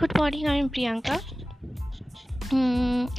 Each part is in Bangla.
গুড মর্নিং আমি প্রিয়াঙ্কা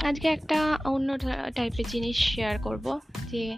আজকে একটা অন্য টাইপের জিনিস শেয়ার করব যে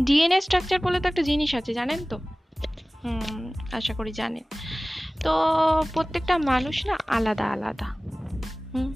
ডিএনএ স্ট্রাকচার বলে তো একটা জিনিস আছে, জানেন তো? আশা করি জানেন। তো প্রত্যেকটা মানুষ না আলাদা আলাদা। হুম?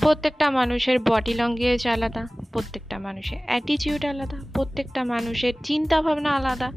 প্রত্যেকটা মানুষের বডি ল্যাঙ্গুয়েজ আলাদা, প্রত্যেকটা মানুষের অ্যাটিটিউড আলাদা, প্রত্যেকটা মানুষের চিন্তা ভাবনা আলাদা।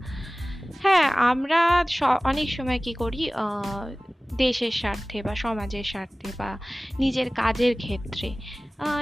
হ্যাঁ আমরা অনেক সময় কি করি দেশের স্বার্থে বা সমাজের স্বার্থে বা নিজের কাজের ক্ষেত্রে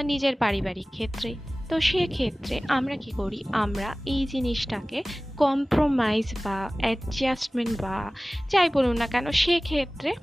নিজের পারিবারিক ক্ষেত্রে। তো সেক্ষেত্রে আমরা কি করি, আমরা এই জিনিসটাকে কম্প্রোমাইজ বা অ্যাডজাস্টমেন্ট বা যাই বলুন না কেন, সেক্ষেত্রে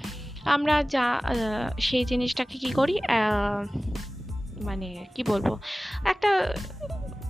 আমরা যা সেই জিনিসটাকে কি করি মানে কি বলব, একটা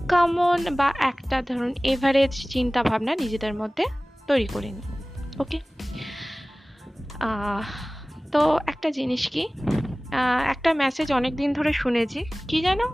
কমন বা একটা ধরুন এভারেজ চিন্তা ভাবনা নিজেদের মধ্যে তৈরি করে নিই ওকে? তো একটা জিনিস কি? একটা মেসেজ অনেক দিন ধরে শুনেছি, কি জানো?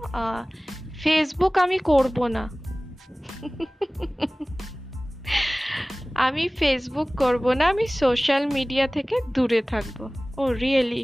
ফেসবুক আমি করব না। আমি ফেসবুক করব না, আমি সোশ্যাল মিডিয়া থেকে দূরে থাকব। ও রিয়েলি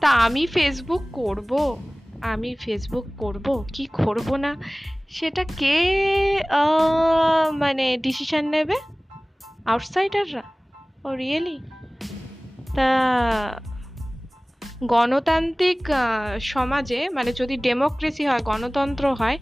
তা আমি ফেসবুক করব? আমি ফেসবুক করব? কি করব না? সেটা কে মানে ডিসিশন নেবে? আউটসাইডাররা? ও রিয়েলি তা গণতান্ত্রিক সমাজে মানে যদি ডেমোক্রেসি হয়, গণতন্ত্র হয়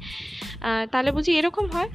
তাহলে বুঝি এরকম হয়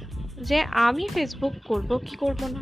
যে আমি ফেসবুক করব কি করব না?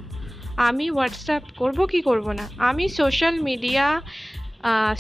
আমি হোয়াটসঅ্যাপ করব কি করব না? আমি সোশ্যাল মিডিয়া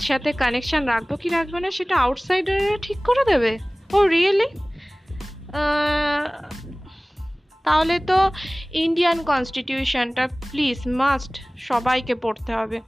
সাথে কানেকশান রাখব কি রাখব না, সেটা আউটসাইডাররা ঠিক করে দেবে? ও রিয়েলি তাহলে তো ইন্ডিয়ান কনস্টিটিউশনটা প্লিজ মাস্ট সবাইকে পড়তে হবে।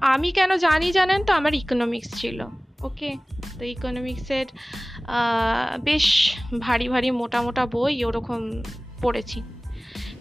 আমি কেন জানি জানেন তো? আমার ইকোনমিক্স ছিল ওকে তো ইকোনমিক্সের বেশ ভারী ভারী মোটা মোটা বই ওরকম পড়েছি।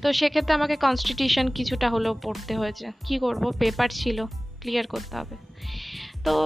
তো সেক্ষেত্রে আমাকে কনস্টিটিউশন কিছুটা হলেও পড়তে হয়েছে। কি করব? পেপার ছিল ক্লিয়ার করতে হবে। তো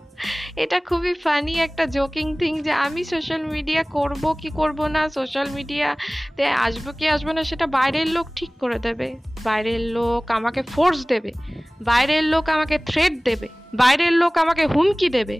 এটা খুবই ফানি একটা জোকিং থিং যে আমি সোশ্যাল মিডিয়া করব কি করব না সোশ্যাল মিডিয়াতে আসব কি আসব না সেটা বাইরের লোক ঠিক করে দেবে। বাইরের লোক আমাকে ফোর্স দেবে, বাইরের লোক আমাকে থ্রেট দেবে, বাইরের লোক আমাকে হুমকি দেবে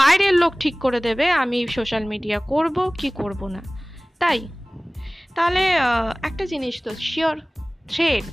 বাইরের লোক ঠিক করে দেবে আমি সোশ্যাল মিডিয়া করব কি করব না। তাই, তাহলে একটা জিনিস তো শিওর থ্রেট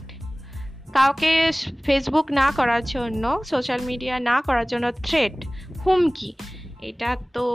কাউকে ফেসবুক না করার জন্য সোশ্যাল মিডিয়া না করার জন্য থ্রেট হুমকি? এটা তো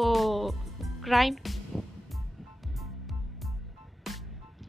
ক্রাইম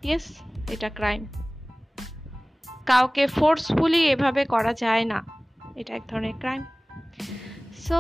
ইয়েস এটা ক্রাইম কাউকে ফোর্সফুলি এভাবে করা যায় না, এটা এক ধরনের ক্রাইম সো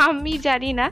আমি জানি না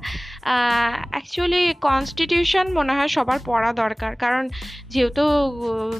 অ্যাকচুয়ালি কনস্টিটিউশন মনে হয় সবার পড়া দরকার। কারণ যেহেতু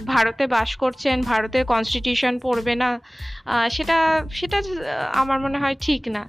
ভারতে বাস করছেন, ভারতে কনস্টিটিউশন পড়বে না সেটা সেটা আমার মনে হয় ঠিক না।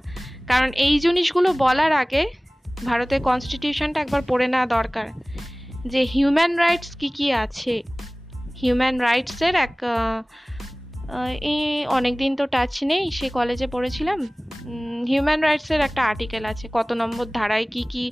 কারণ এই জিনিসগুলো বলার আগে ভারতের কনস্টিটিউশনটা একবার পড়ে নেওয়া দরকার। যে হিউম্যান রাইটস কি কি আছে? হিউম্যান রাইটসের এক এই অনেক দিন তো টাচ নেই, সে কলেজে পড়েছিলাম। হিউম্যান রাইটসের একটা আর্টিকেল আছে, কত নম্বর ধারায় কি কি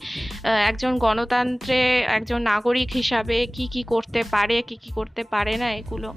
একজন গণতন্ত্রে একজন নাগরিক হিসাবে কি কি করতে পারে, কি কি করতে পারে না, এগুলো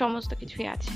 সমস্ত কিছুই আছে।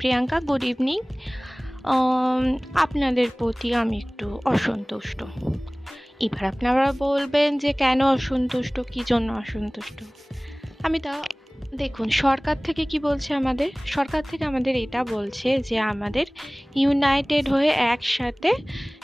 প্রিয়াঙ্কা গুড ইভিনিং আপনাদের প্রতি আমি একটু অসন্তুষ্ট। এবার আপনারা বলবেন যে কেন অসন্তুষ্ট? কী জন্য অসন্তুষ্ট? আমি তা, দেখুন, সরকার থেকে কি বলছে আমাদের? সরকার থেকে আমাদের এটা বলছে যে আমাদের ইউনাইটেড হয়ে একসাথে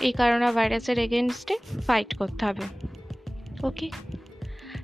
এই করোনা ভাইরাসের এগেনস্টে ফাইট করতে হবে। ওকে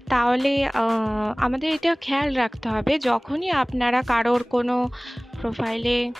তাহলে আমাদের এটা খেয়াল রাখতে হবে। যখনই আপনারা কারোর কোনো প্রোফাইলে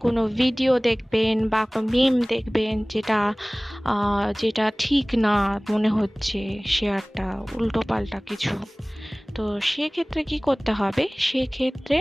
কোনো ভিডিও দেখবেন বা কোনো মিম দেখবেন যেটা যেটা ঠিক না মনে হচ্ছে শেয়ারটা উল্টোপাল্টা কিছু। তো সেক্ষেত্রে কি করতে হবে? সেক্ষেত্রে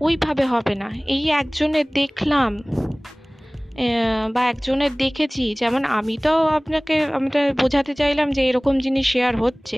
ওইভাবে হবে না। এই একজনের দেখলাম বা একজনের দেখেছি, যেমন আমি তো আপনাকে আমরা বোঝাতে চাইলাম যে এরকম জিনিস শেয়ার হচ্ছে।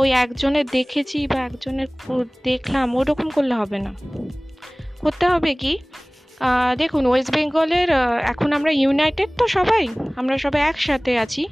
ওই একজনের দেখেছি বা একজনের দেখলাম, ওরকম করলে হবে না। করতে হবে কি? দেখুন ওয়েস্ট বেঙ্গলের এখন আমরা ইউনাইটেড তো সবাই, আমরা সবাই একসাথে আছি।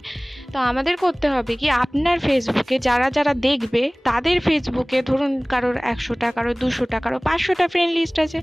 তো আমাদের করতে হবে কি? আপনার ফেসবুকে যারা যারা দেখবে, তাদের ফেসবুকে ধরুন কারোর একশোটা, কারোর দুশোটা, কারোর পাঁচশোটা ফ্রেন্ড লিস্ট আছে।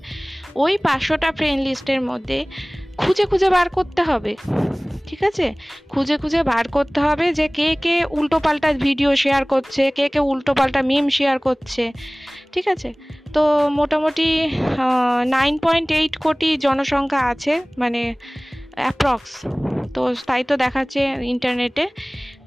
ওই পাঁচশোটা ফ্রেন্ড লিস্টের মধ্যে খুঁজে খুঁজে বার করতে হবে। ঠিক আছে? খুঁজে খুঁজে বার করতে হবে যে কে কে উল্টো পাল্টা ভিডিও শেয়ার করছে, কে কে উল্টো পাল্টা মিম শেয়ার করছে, ঠিক আছে? তো মোটামুটি নাইন পয়েন্ট এইট কোটি জনসংখ্যা আছে মানে অ্যাপ্রক্স তো তাই তো দেখাচ্ছে ইন্টারনেটে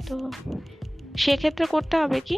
তো সেক্ষেত্রে করতে হবে কি?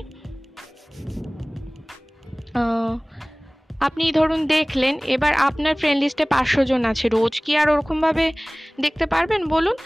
আপনি ধরুন দেখলেন, এবার আপনার ফ্রেন্ড লিস্টে পাঁচশো জন আছে, রোজ কি আর ওরকমভাবে দেখতে পারবেন? বলুন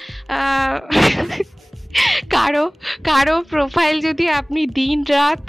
কারও কারও প্রোফাইল যদি আপনি দিন রাত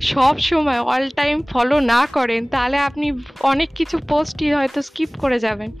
সব সময় অল টাইম ফলো না করেন, তাহলে আপনি অনেক কিছু পোস্টই হয়তো স্কিপ করে যাবেন।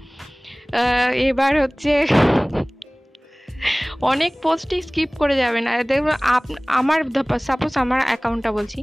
এবার হচ্ছে অনেক পোস্টই স্কিপ করে যাবেন। আর দেখুন আমার সাপোজ আমার অ্যাকাউন্টটা বলছি,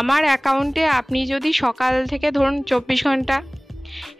আমার অ্যাকাউন্টে আপনি যদি সকাল থেকে ধরুন চব্বিশ ঘণ্টা,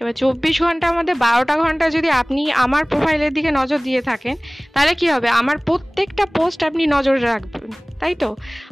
এবার চব্বিশ ঘণ্টার মধ্যে বারোটা ঘণ্টা যদি আপনি আমার প্রোফাইলের দিকে নজর দিয়ে থাকেন, তাহলে কি হবে? আমার প্রত্যেকটা পোস্ট আপনি নজর রাখবেন, তাই তো?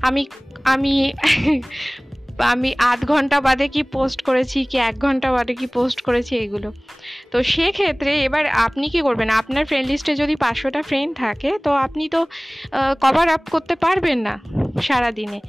আমি আমি আমি আধ ঘণ্টা বাদে কি পোস্ট করেছি কি এক ঘণ্টা বাদে কি পোস্ট করেছি এগুলো। তো সেক্ষেত্রে এবার আপনি কি করবেন? আপনার ফ্রেন্ড লিস্টে যদি পাঁচশোটা ফ্রেন্ড থাকে, তো আপনি তো কভার আপ করতে পারবেন না সারাদিনে।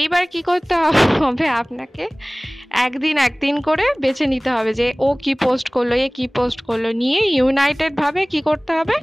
এইবার কি করতে হবে আপনাকে? একদিন একদিন করে বেছে নিতে হবে যে ও কি পোস্ট করল, এ কি পোস্ট করল। নিয়ে ইউনাইটেডভাবে কি করতে হবে?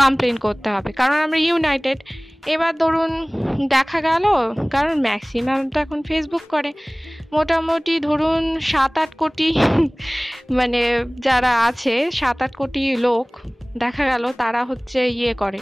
কমপ্লেন করতে হবে। কারণ আমরা ইউনাইটেড এবার ধরুন দেখা গেল, কারণ ম্যাক্সিমাম তো এখন ফেসবুক করে। মোটামুটি ধরুন সাত আট কোটি মানে যারা আছে সাত আট কোটি লোক, দেখা গেল তারা হচ্ছে ইয়ে করে।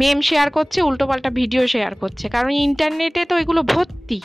মেম শেয়ার করছে, উল্টোপাল্টা ভিডিও শেয়ার করছে। কারণ ইন্টারনেটে তো এগুলো ভর্তি।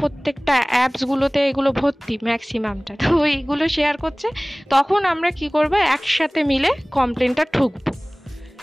প্রত্যেকটা অ্যাপসগুলোতে এগুলো ভর্তি ম্যাক্সিমামটা তো এইগুলো শেয়ার করছে, তখন আমরা কি করব, একসাথে মিলে কমপ্লেনটা ঠুকবো।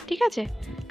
ঠিক আছে?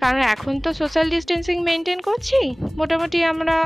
কারণ এখন তো সোশ্যাল ডিস্টেন্সিং মেনটেন করছি। মোটামুটি আমরা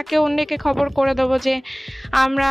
একে অন্যকে খবর করে দেবো যে আমরা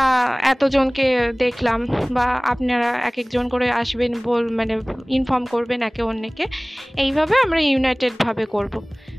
এতজনকে দেখলাম বা আপনারা এক একজন করে আসবেন বল মানে ইনফর্ম করবেন একে অন্যকে। এইভাবে আমরা ইউনাইটেডভাবে করব।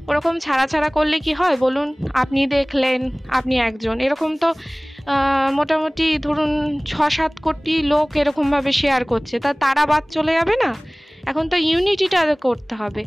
ওরকম ছাড়া ছাড়া করলে কি হয়? বলুন, আপনি দেখলেন, আপনি একজন। এরকম তো মোটামুটি ধরুন ছ সাত কোটি লোক এরকমভাবে শেয়ার করছে। তা তারা বাদ চলে যাবে না? এখন তো ইউনিটিটা করতে হবে।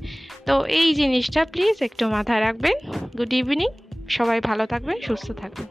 তো এই জিনিসটা প্লিজ একটু মাথায় রাখবেন। গুড ইভিনিং সবাই ভালো থাকবেন, সুস্থ থাকবেন।